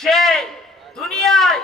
সে দুনিয়ায়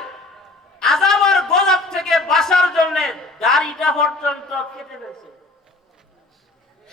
আজাবার গজব থেকে বাঁচার জন্য দাড়িটা পর্যন্ত কেটে ফেলছে।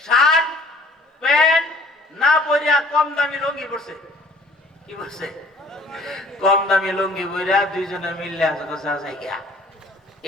শার্ট, প্যান্ট না পরিয়া কম দামি লুঙ্গি পড়ছে কি বলছে কম দামি লুঙ্গি পরিয়া দুইজনে মিললে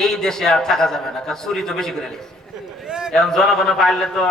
এই দেশে আর থাকা যাবে না, কারণ চুরি তো বেশি করে লেগেছে। এখন জনগণ পাইলে তো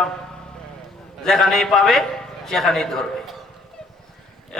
যেখানেই পাবে, সেখানেই ধরবে।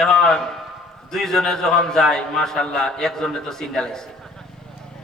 এখন দুইজনে যখন যায় মাশাল্লাহ একজনে তো সিগন্যাল আছে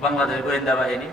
বাংলাদেশ গোয়েন্দা বাহিনী।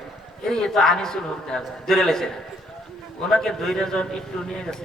এই এ তো আনিসুল আছে ধরে লেছে না। ওনাকে দুই জন একটু নিয়ে গেছে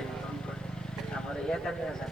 আমার এটা নিয়ে যান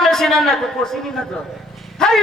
আমরা হ্যাঁ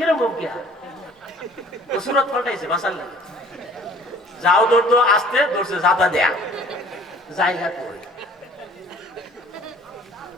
এরকম কে? সুরত পাল্টাইছে বাসার লাগে। যাও দৌড় তো আসতে দৌড়ছে, যাতা দেয়া। জায়গা কই?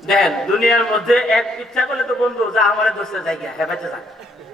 দেখেন, দুনিয়ার মধ্যে এক ইচ্ছা করলে তো বন্ধু, যা আমার দোষে জায়গা হেবাইতে যাক।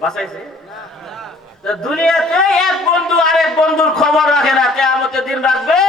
বাঁচাইছে? দুনিয়াতে এক বন্ধু আরেক বন্ধুর খবর রাখে না, কেয়ামতের দিন রাখবে।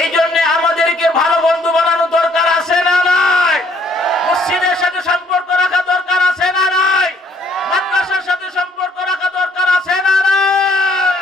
এই জন্য আমাদেরকে ভালো বন্ধু বানানো দরকার আছে না নাই মসজিদের সাথে সম্পর্ক রাখা দরকার আছে না নাই মাদ্রাসার সাথে সম্পর্ক রাখা দরকার আছে না নাই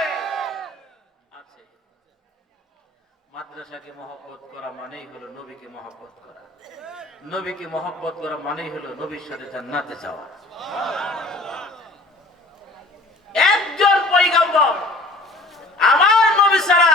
আছে মাদ্রাসাকে মহব্বত করা মানেই হলো নবীকে মহব্বত করা। নবীকে মহব্বত করা মানেই হলো নবীর সাথে জান্নাতে যাওয়া। একজন পৈগম্বর আমার নবী ছাড়া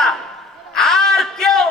আর কেউ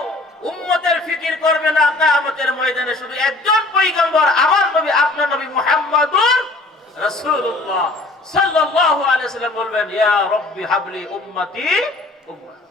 উম্মতের ফিকির করবে না কিয়ামতের ময়দানে। শুধু একজন পৈগম্বর আমার নবী, আপনার নবী মুহাম্মাদুর রাসূলুল্লাহ। সাল্লাল্লাহু আলাইহি সাল্লাম বলবেন, ইয়া রাব্বি হাবলি উম্মতি উম্মতি।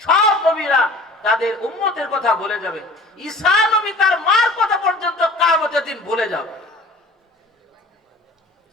সব নবীরা তাদের উম্মতের কথা বলে যাবে। ঈসা নবী তার মার কথা পর্যন্ত কিয়ামতের দিন ভুলে যাবে।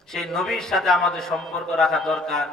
সেই নবীর সাথে আমাদের সম্পর্ক রাখা দরকার।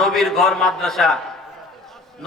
নবীর ঘর মাদ্রাসা।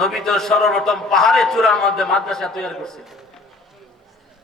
নবী তো সর্বপ্রথম পাহাড়ে চূড়ার মধ্যে মাদ্রাসা তৈরি করছে।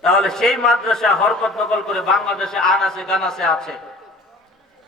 তাহলে সেই মাদ্রাসা হরকত নকল করে বাংলাদেশে আন আছে, গান আছে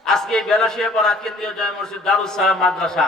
আজকে এই বেলাসিয়া পাড়া কেন্দ্রীয় জয় মসজিদ দারুল সালাম মাদ্রাসা।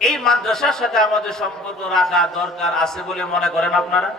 এই মাদ্রাসার সাথে আমাদের সম্পর্ক রাখা দরকার আছে বলে মনে করেন আপনারা?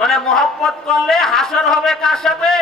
মানে মোহাম্মত করলে হাসর হবে কার সাথে?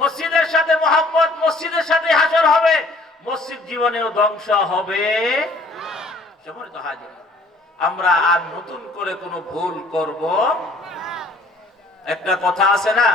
মসজিদের সাথে মোহাম্মত মসজিদের সাথে হাসর হবে। মসজিদ জীবনেও ধ্বংস হবে। আমরা আর নতুন করে কোনো ভুল করব? একটা কথা আছে না,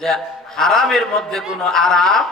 যে হারামের মধ্যে কোনো আরাম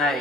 নাই।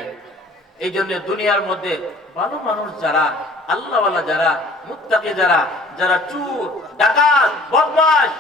এই জন্য দুনিয়ার মধ্যে ভালো মানুষ যারা, আল্লাহওয়ালা যারা মুক্তাকে যারা যারা চুর, ডাকাত, বদমাশ,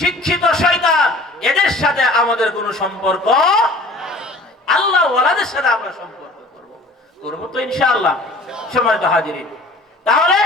শিক্ষিত শয়তান, এদের সাথে আমাদের কোনো সম্পর্ক আল্লাহ ওয়ালাদের সাথে আমরা সম্পর্ক করব। করব তো ইনশাআল্লাহ। সময় তো হাজিরি তাহলে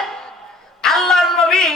আল্লাহর নবী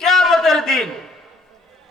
কিয়ামতের দিন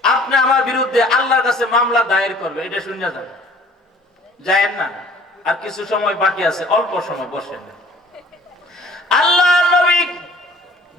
আপনি আমার বিরুদ্ধে আল্লাহর কাছে মামলা দায়ের করবে, এটা শুনে যান যায়েন না। আর কিছু সময় বাকি আছে অল্প সময় বসেন আল্লাহর নবী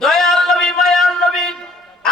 দয়াল নবী মায়ার নবী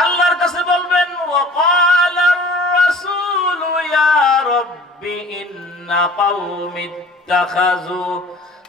আল্লাহর কাছে বলবেন وقال الرسول يا رب إن قوم اتخذوا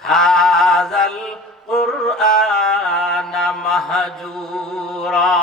هذا القرآن مهجورا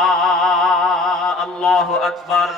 الله أكبر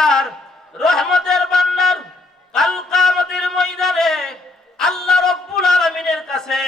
উম্মতির কান্ডার রহমতের বান্দার কাল কিয়ামতের ময়দানে আল্লাহ রব্বুল আলামিনের কাছে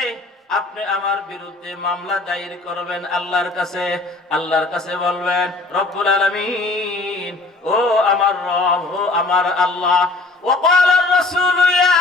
আপনি আমার বিরুদ্ধে মামলা দায়ের করবেন আল্লাহর কাছে আল্লাহর কাছে বলবেন রব্বুল আলামিন ও আমার রব ও আমার আল্লাহ وقال الرسول يا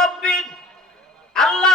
ربي আল্লাহ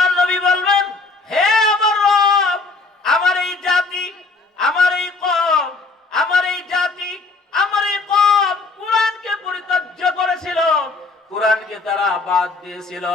কোরআনকে তারা বাদ দিয়েছিল।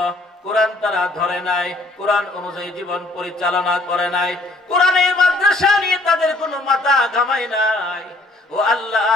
কোরআন তারা ধরে নাই, কোরআন অনুযায়ী জীবন পরিচালনা করে নাই। কোরআনের মাদ্রাসা নিয়ে তাদের কোনো মাথা ঘামাই নাই। ও আল্লাহ,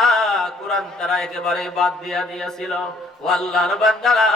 কোরআন তারা একেবারে বাদ দিয়া দিয়েছিল। ও আল্লাহর বান্দারা,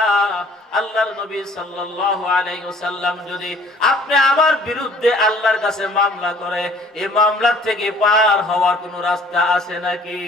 আল্লাহর নবী সাল্লাল্লাহু আলাইহি ওয়াসাল্লাম যদি আপনি আমার বিরুদ্ধে আল্লাহর কাছে মামলা করে এই মামলা থেকে পার হওয়ার কোনো রাস্তা আছে নাকি?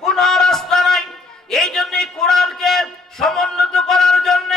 কোনো রাস্তা নাই। এই জন্য কোরআনকে সমুন্নত করার জন্য,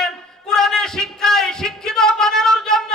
কোরআনে শিক্ষায় শিক্ষিত বানানোর জন্য,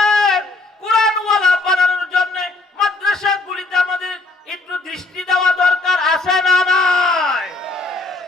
কোরআনওয়ালা বানানোর জন্য মাদ্রাসাগুলিতে আমাদের একটু দৃষ্টি দেওয়া দরকার আছে না নাই?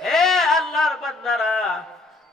হে আল্লাহর বান্দারা,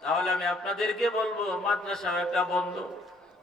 তাহলে আমি আপনাদেরকে বলব মাদ্রাসা একটা বন্ধ।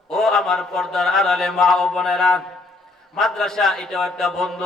ও আমার পর্দার আড়ালে মা ও বোনেরা, মাদ্রাসা এটাও একটা বন্ধ।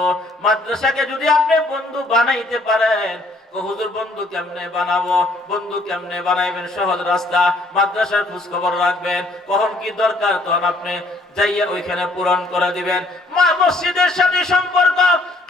মাদ্রাসাকে যদি আপনি বন্ধু বানাইতে পারেন হুজুর, বন্ধু কেমনে বানাবো? বন্ধু কেমনে বানাইবেন? সহজ রাস্তা। মাদ্রাসার খোঁজ খবর রাখবেন। কখন কি দরকার, তখন আপনি যাইয়া ওইখানে পূরণ করে দিবেন। মা মসজিদের সাথে সম্পর্ক।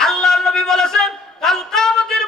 আল্লাহ নবী বলেছেন, কাল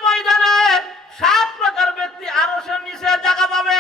ময়দানে সাত প্রকার ব্যক্তি আরও নিচে জায়গা পাবে।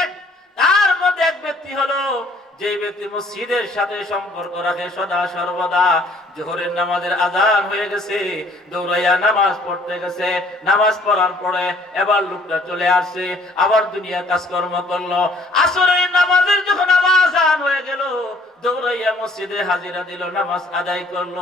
তার মধ্যে এক ব্যক্তি হলো যে ব্যক্তি মসজিদের সাথে সম্পর্ক রাখে সদা সর্বদা, জোহরের নামাজের আজান হয়ে গেছে, দৌড়াইয়া নামাজ পড়তে গেছে, নামাজ পড়ার পরে এবার লোকটা চলে আসছে আবার দুনিয়া কাজকর্ম করল। আসরের নামাজের যখন আজান হয়ে গেল, দৌড়াইয়া মসজিদে হাজিরা দিল, নামাজ আদায় করল।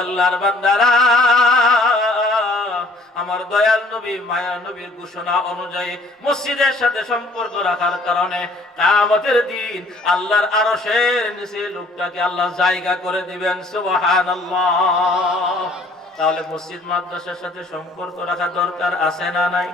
আল্লাহর বান্দারা আমার দয়াল নবী, মায়া নবীর ঘোষণা অনুযায়ী মসজিদের সাথে সম্পর্ক রাখার কারণে কামতের দিন আল্লাহর আরশের নিচে লোকটাকে আল্লাহ জায়গা করে দিবেন, সুবহানাল্লাহ। তাহলে মসজিদ মাদ্রাসার সাথে সম্পর্ক রাখা দরকার আছে না নাই?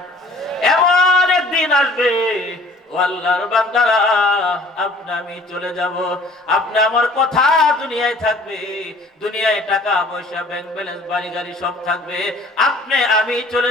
এমন একদিন আসবে আমি চলে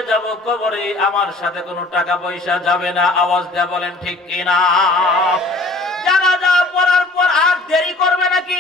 যাব। কবরে, আমার সাথে কোনো টাকা পয়সা যাবে না, আওয়াজ দেয়া বলেন ঠিক কিনা? জানাজা পড়ার পর আর দেরি করবে নাকি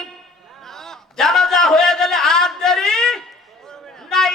জানাজা হয়ে গেলে আর দেরি নাই।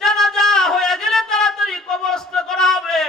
জানাজা হয়ে গেলে তাড়াতাড়ি কবরস্থ করা হবে।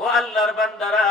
ও আল্লাহর বান্দারা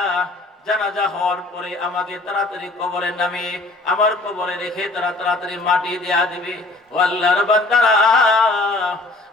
জানাজা হওয়ার পরে আমাকে তাড়াতাড়ি কবরে নামে। আমার কবরে রেখে তারা তাড়াতাড়ি মাটি দেয়া দিবে। ও আল্লাহর বান্দারা,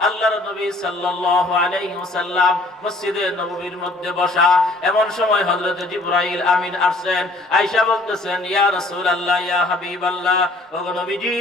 আল্লাহর নবী সাল্লাল্লাহু আলাইহি ওয়াসাল্লাম মসজিদে নববীর মধ্যে বসা। এমন সময় হযরত জিবরাইল আমিন আসছেন। আয়েশা বলতেছেন, ইয়া রাসূলুল্লাহ, ইয়া হাবিবাল্লাহ ও নবীজি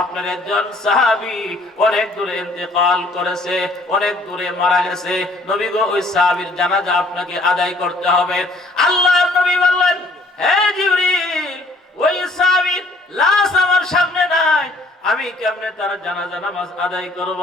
আপনার একজন সাহাবী অনেক দূরে ইন্তেকাল করেছে, অনেক দূরে মারা গেছে। নবী গো, ওই সাহাবীর জানাজা আপনাকে আদায় করতে হবে। আল্লাহর নবী বললেন, হে জিবরিল, ওই সাহাবীর লাশ আমার সামনে নাই। আমি কেমনে তার জানাজা নামাজ আদায় করব?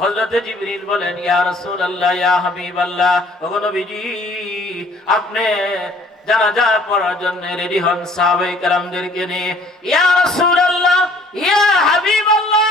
হযরতে জিবরিল বলেন, ইয়া রাসূলুল্লাহ, ইয়া হাবিবাল্লাহ, ওগো নবীজি, আপনি জানাজা পড়ার জন্য রেডি হন সাহাবায়ে কেরামদেরকে নিয়ে। ইয়া রাসূলুল্লাহ ইয়া হাবিবাল্লাহ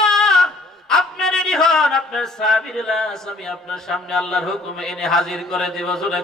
আপনি রেডি হন, আপনার সাহাবীর লাশ আমি আপনার সামনে আল্লাহর হুকুমে এনে হাজির করে দেব, জোরে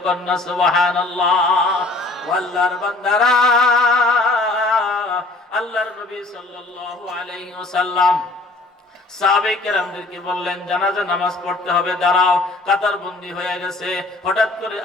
আল্লাহর বান্দারা, আল্লাহর নবী সাল্লাল্লাহু আলাইহি ওয়াসাল্লাম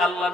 আল্লাহ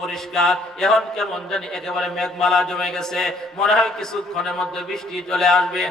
পরিষ্কার। এখন কেমন জানি একেবারে মেঘমালা জমে গেছে। মনে হয় কিছুক্ষণের মধ্যে বৃষ্টি চলে আসবে।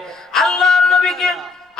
আল্লাহ নবীকে,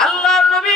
আল্লাহর নবী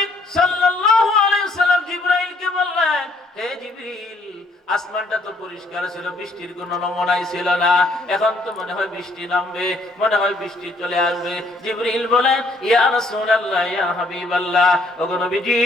আলাইহি ওয়াসাল্লাম জিবরাইলকে বললেন হে জিবরিল আসমানটা তো পরিষ্কার ছিল, বৃষ্টির কোনো নমুনাই ছিল না। এখন তো মনে হয় বৃষ্টি নামবে, মনে হয় বৃষ্টি চলে আসবে। জিবরিল বলেন, ইয়া রাসূলুল্লাহ, ইয়া হাবিবাল্লাহ, ওগো নবীজি,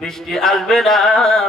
বৃষ্টি আসবে না,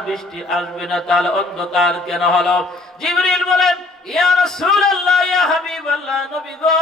বৃষ্টি আসবে না, তাহলে অন্ধকার কেন হলো? জিবরিল বলেন, ইয়া রাসূলুল্লাহ, ইয়া হাবিবাল্লাহ, নবী গো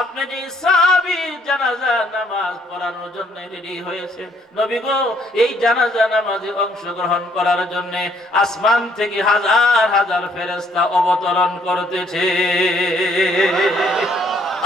আপনি যে সাহাবি জানাজা নামাজ পড়ানোর জন্য রেডি হয়েছে নবী গো, এই জানাজা নামাজে অংশগ্রহণ করার জন্য আসমান থেকে হাজার হাজার ফেরেস্তা অবতরণ করতেছে।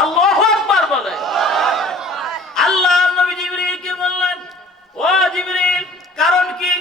আল্লাহু আকবার বলে আল্লাহ নবী জিবরিলকে বললেন ও জিবরিল কারণ কি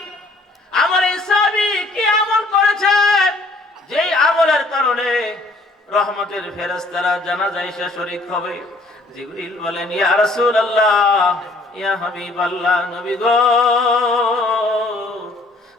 আমার এই সাহাবী কি আমল করেছে যেই আমলের কারণে রহমতের ফেরেশতারা জানাজায় সে শরীক হবে। জিবরিল বলেন, ইয়া রাসূলুল্লাহ, ইয়া হাবিবাল্লাহ, নবী গো,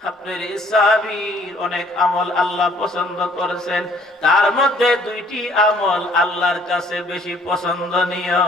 আপনার সাহাবীর অনেক আমল আল্লাহ পছন্দ করেছেন। তার মধ্যে দুইটি আমল আল্লাহর কাছে বেশি পছন্দনীয়।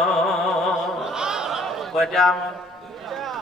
কয়টা? আমল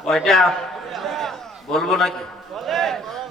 কয়টা? বলব নাকি?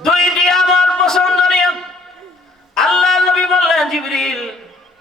দুইটি আমল পছন্দনীয়। আল্লাহ নবী বললেন, জিবরিল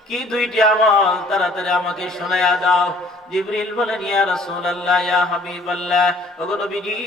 কি দুইটি আমল? তাড়াতাড়ি আমাকে শোনায়া দাও। জিবরিল বলেন, ইয়া রাসূলুল্লাহ, ইয়া হাবিবাল্লাহ। ওগো নবীজি,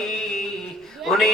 উনি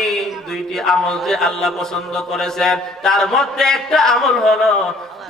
দুইটি আমল যে আল্লাহ পছন্দ করেছেন, তার মধ্যে একটা আমল হলো,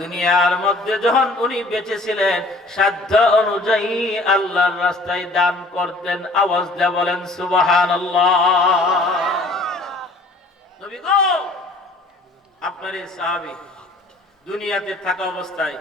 দুনিয়ার মধ্যে যখন উনি বেঁচে ছিলেন সাধ্য অনুযায়ী আল্লাহর রাস্তায় দান করতেন, আওয়াজ দিয়ে বলেন, সুবহানাল্লাহ। নবী গো, আপনার সাহাবী দুনিয়াতে থাকা অবস্থায়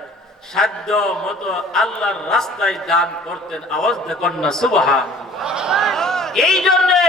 সাধ্য মতো আল্লাহর রাস্তায় দান করতেন। আওয়াজ দেখুন না, সুবহান। এই জন্যে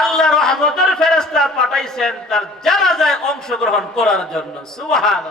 আল্লাহ রহমতের ফেরেস্তা পাঠাইছেন তার জানাজায় অংশগ্রহণ করার জন্য। সুবহান।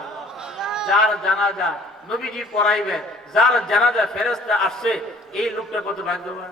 যার জানাজা নবীজি পড়াইবে যার জানাজা ফেরেস্তা আসছে, এই লোকটা কত ভাগ্যবান?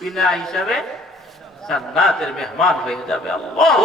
বিনা হিসাবে জান্নাতের মেহমান হয়ে যাবে। আল্লাহু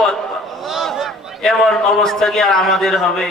এমন অবস্থা কি আর আমাদের হবে?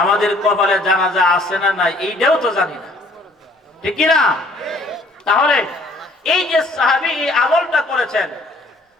আমাদের কপালে জানাজা আছে না নাই, এইটাও তো জানি না। ঠিক না তাহলে এই যে সাহাবি এই আমলটা করেছেন,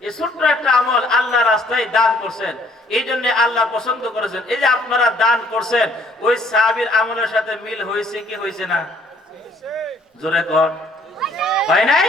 এই ছোট্ট একটা আমল আল্লাহ রাস্তায় দান করছেন, এই জন্য আল্লাহ পছন্দ করেছেন। এই যে আপনারা দান করছেন, ওই সাহাবির আমলের সাথে মিল হয়েছে কি হয়েছে না? জোরে কর। হয় নাই?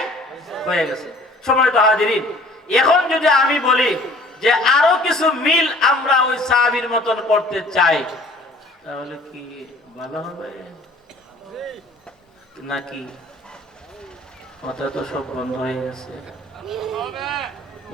হয়ে গেছে। সময় তো হাজিরিন। এখন যদি আমি বলি যে আরও কিছু মিল আমরা ওই সাহাবির মতন করতে চাই তাহলে কি ভালো হবে? নাকি কথা তো সব বন্ধ হয়ে গেছে।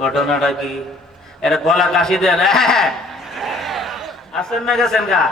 ঘটনাটা কি? এটা গলা কাশি দেন হ্যাঁ আছেন না, গেছেন গা?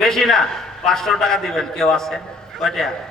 বেশি না, পাঁচশো টাকা দিবেন, কেউ আছেন কয় টাকা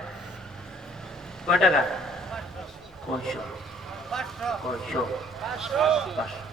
কয় টাকা কয়শো কয়শো পাঁচশো।